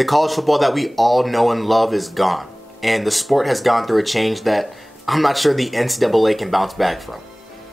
The college football that we all know and love is gone, and the sport has gone through a change that I'm not sure the NCAA can bounce back from.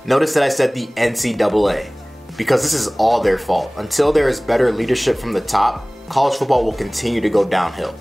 Notice that I said the NCAA, because this is all their fault. Until there is better leadership from the top, college football will continue to go downhill.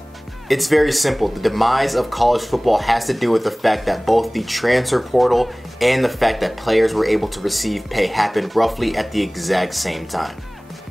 It's very simple. The demise of college football has to do with the fact that both the transfer portal and the fact that players were able to receive pay happened roughly at the exact same time.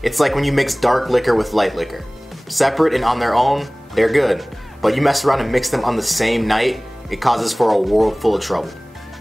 It's like when you mix dark liquor with light liquor. Separate and on their own, they're good. But you mess around and mix them on the same night, it causes for a world full of trouble.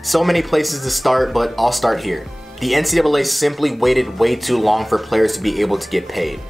So many places to start, but I'll start here. The NCAA simply waited way too long for players to be able to get paid.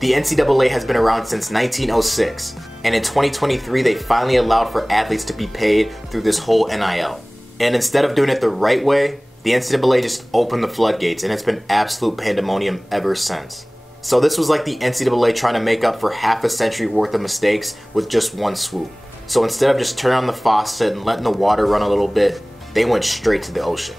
The NCAA has been around since 1906, and in 2023 they finally allowed for athletes to be paid through this whole NIL. And instead of doing it the right way, the NCAA just opened the floodgates and it's been absolute pandemonium ever since. So this was like the NCAA trying to make up for half a century worth of mistakes with just one swoop. So instead of just turning on the faucet and letting the water run a little bit, they went straight to the ocean.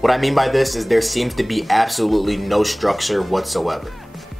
What I mean by this is there seems to be absolutely no structure whatsoever.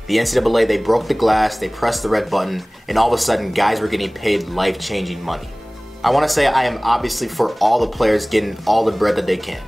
The NCAA, they broke the glass, they pressed the red button, and all of a sudden, guys were getting paid life changing money. I want to say I am obviously for all the players getting all the bread that they can.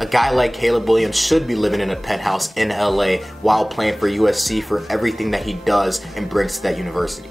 A guy like Caleb Williams should be living in a penthouse in LA while playing for USC for everything that he does and brings to that university.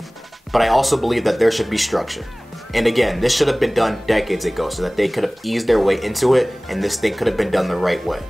But I also believe that there should be structure. And again, this should have been done decades ago so that they could have eased their way into it and this thing could have been done the right way.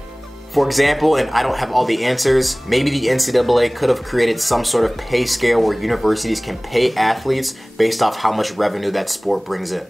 For example, and I don't have all the answers, maybe the NCAA could have created some sort of pay scale where universities can pay athletes based off how much revenue that sport brings in.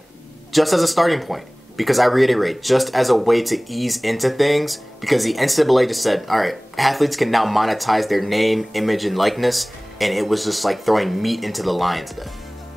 Just as a starting point. Because I reiterate, just as a way to ease into things, because the NCAA just said, all right, athletes can now monetize their name, image, and likeness, and it was just like throwing meat into the lion's den.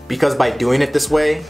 Because by doing it this way,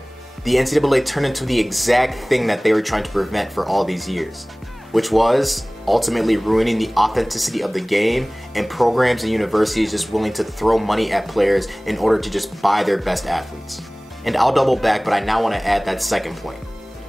the NCAA turned into the exact thing that they were trying to prevent for all these years, which was ultimately ruining the authenticity of the game and programs and universities just willing to throw money at players in order to just buy their best athletes. And I'll double back, but I now want to add that second point.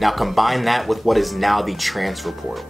Now combine that with what is now the transfer portal.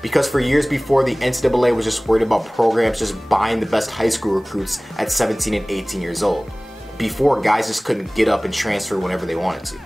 Because for years before, the NCAA was just worried about programs just buying the best high school recruits at 17 and 18 years old. Before, guys just couldn't get up and transfer whenever they wanted to.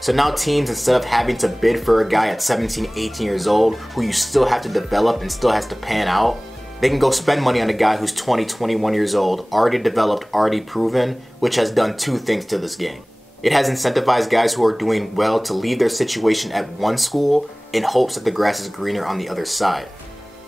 So now teams, instead of having to bid for a guy at 17, 18 years old who you still have to develop and still has to pan out, they can go spend money on a guy who's 20, 21 years old, already developed, already proven, which has done two things to this game. It has incentivized guys who are doing well to leave their situation at one school in hopes that the grass is greener on the other side.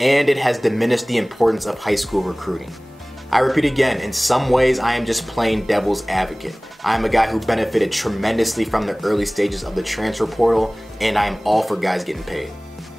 And it has diminished the importance of high school recruiting. I repeat again, in some ways I am just plain devil's advocate. I am a guy who benefited tremendously from the early stages of the transfer portal, and I am all for guys getting paid.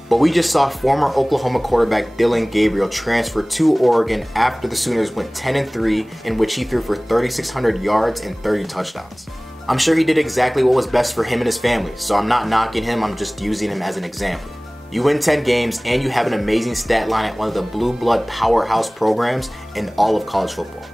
But we just saw former Oklahoma quarterback Dillon Gabriel transfer to Oregon after the Sooners went 10 and 3, in which he threw for 3,600 yards and 30 touchdowns. I'm sure he did exactly what was best for him and his family, so I'm not knocking him, I'm just using him as an example. You win 10 games and you have an amazing stat line at one of the blue blood powerhouse programs in all of college football.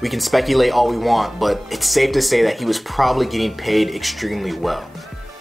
We can speculate all we want, but it's safe to say that he was probably getting paid extremely well.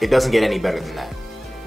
It doesn't get any better than that.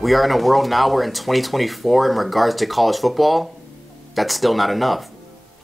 We are in a world now where in 2024, in regards to college football, that's still not enough.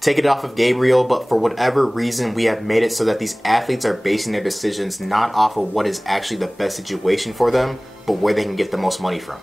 Take it off of Gabriel, but for whatever reason, we have made it so that these athletes are basing their decisions not off of what is actually the best situation for them, but where they can get the most money from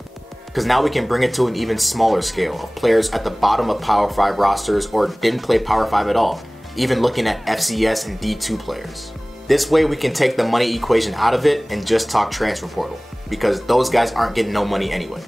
because now we can bring it to an even smaller scale of players at the bottom of Power 5 rosters or didn't play Power 5 at all, even looking at FCS and D2 players. This way we can take the money equation out of it and just talk transfer portal, because those guys aren't getting no money anyway.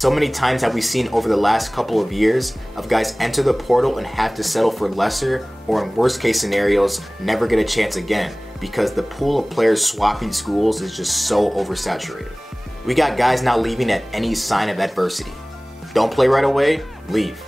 So many times have we seen over the last couple of years of guys enter the portal and have to settle for lesser, or in worst case scenarios, never get a chance again, because the pool of players swapping schools is just so oversaturated. We got guys now leaving at any sign of adversity. Don't play right away? Leave.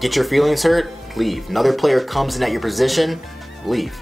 Get your feelings hurt? Leave. Another player comes in at your position? Leave.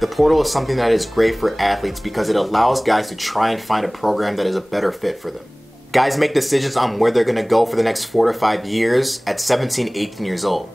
The portal is something that is great for athletes because it allows guys to try and find a program that is a better fit for them. Guys make decisions on where they're going to go for the next four to five years at 17, 18 years old.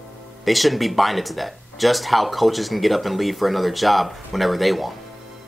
They shouldn't be binded to that. Just how coaches can get up and leave for another job whenever they want.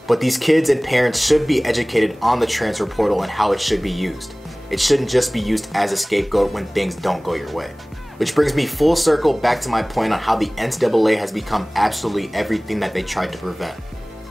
But these kids and parents should be educated on the transfer portal and how it should be used. It shouldn't just be used as a scapegoat when things don't go your way. Which brings me full circle back to my point on how the NCAA has become absolutely everything that they tried to prevent.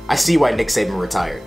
I see why Nick Saban retired.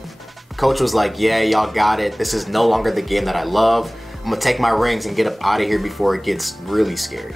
Coach was like, yeah, y'all got it. This is no longer the game that I love. I'm gonna take my rings and get up out of here before it gets really scary.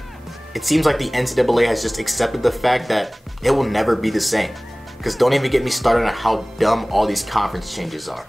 It seems like the NCAA has just accepted the fact that it will never be the same. Because don't even get me started on how dumb all these conference changes are.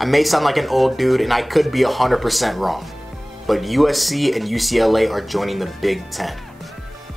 I may sound like an old dude and I could be 100% wrong, but USC and UCLA are joining the Big Ten.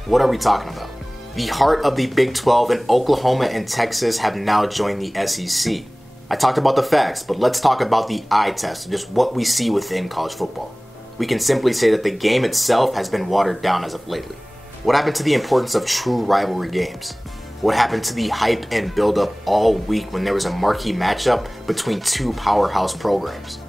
What are we talking about? The heart of the Big 12 and Oklahoma and Texas have now joined the SEC. I talked about the facts, but let's talk about the eye test, just what we see within college football. We can simply say that the game itself has been watered down as of lately. What happened to the importance of true rivalry games? What happened to the hype and build up all week when there was a marquee matchup between two powerhouse programs?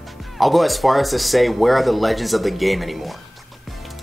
I'll go as far as to say where are the legends of the game anymore?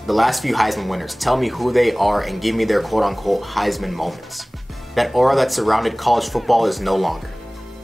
The last few Heisman winners, tell me who they are and give me their quote unquote Heisman moments. That aura that surrounded college football is no longer.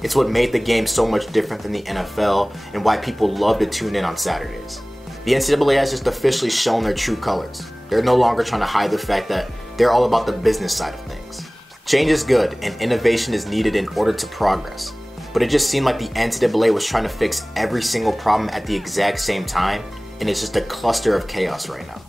It's what made the game so much different than the NFL and why people love to tune in on Saturdays. The NCAA has just officially shown their true colors. They're no longer trying to hide the fact that they're all about the business side of things. Change is good and innovation is needed in order to progress. But it just seemed like the NCAA was trying to fix every single problem at the exact same time, and it's just a cluster of chaos right now.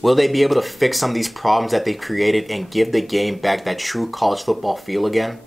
Will they be able to fix some of these problems that they created and give the game back that true college football feel again?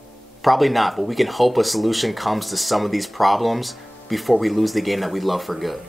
Probably not, but we can hope a solution comes to some of these problems before we lose the game that we love for good.